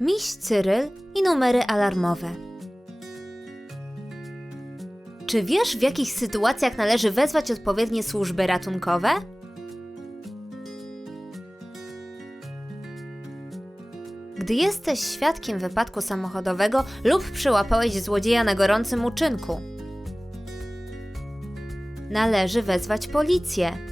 miś Cyryl i numery alarmowe. Czy wiesz, w jakich sytuacjach należy wezwać odpowiednie służby ratunkowe? Gdy jesteś świadkiem wypadku samochodowego lub przyłapałeś złodzieja na gorącym uczynku, należy wezwać policję.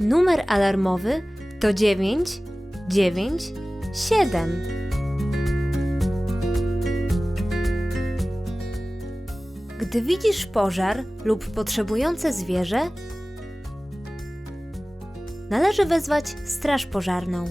Numer alarmowy to 9 Gdy widzisz pożar lub potrzebujące zwierzę, należy wezwać straż pożarną.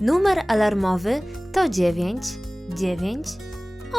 Numer alarmowy to 9 9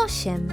8.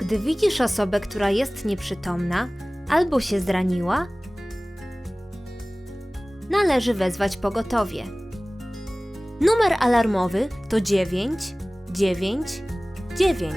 Gdy widzisz osobę, która jest nieprzytomna albo się zraniła, należy wezwać pogotowie. Numer alarmowy to 9 9 9.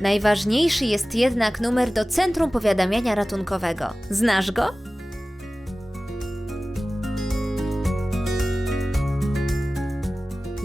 Najważniejszy jest jednak numer do Centrum Powiadamiania Ratunkowego. Znasz go?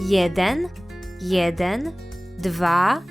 Jeden, jeden, dwa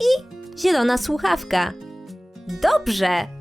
i zielona słuchawka. Dobrze!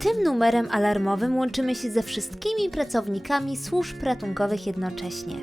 Tym numerem alarmowym łączymy się ze wszystkimi pracownikami służb ratunkowych jednocześnie.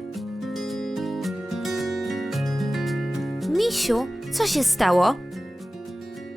Misiu, co się stało?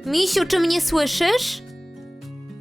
Misiu, czy mnie słyszysz?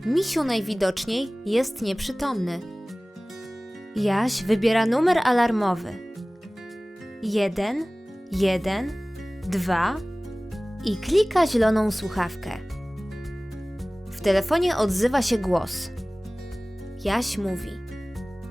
Misiu najwidoczniej jest nieprzytomny. Jaś wybiera numer alarmowy. Jeden, jeden, dwa i klika zieloną słuchawkę. W telefonie odzywa się głos. Jaś mówi: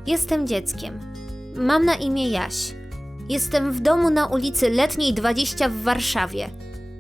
Jestem dzieckiem. Mam na imię Jaś. Jestem w domu na ulicy Letniej 20 w Warszawie.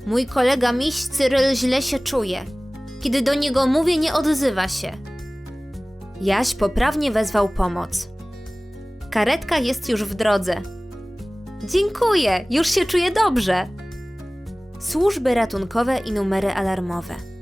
Mój kolega miś Cyryl źle się czuje. Kiedy do niego mówię, nie odzywa się. Jaś poprawnie wezwał pomoc. Karetka jest już w drodze. Dziękuję, już się czuję dobrze. Służby ratunkowe i numery alarmowe.